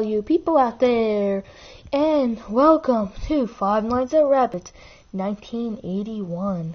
all you people out there, and welcome to Five Nights at Rabbit, 1981.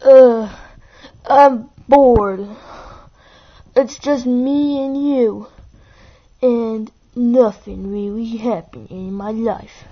Uh, I'm bored. It's just me and you, and nothing really happened in my life.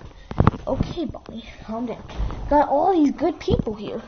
Okay, Bonnie, calm down. Got all these good people here.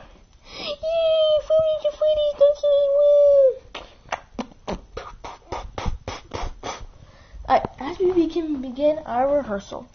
Alright, as we can begin our rehearsal.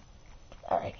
Alright.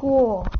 嚯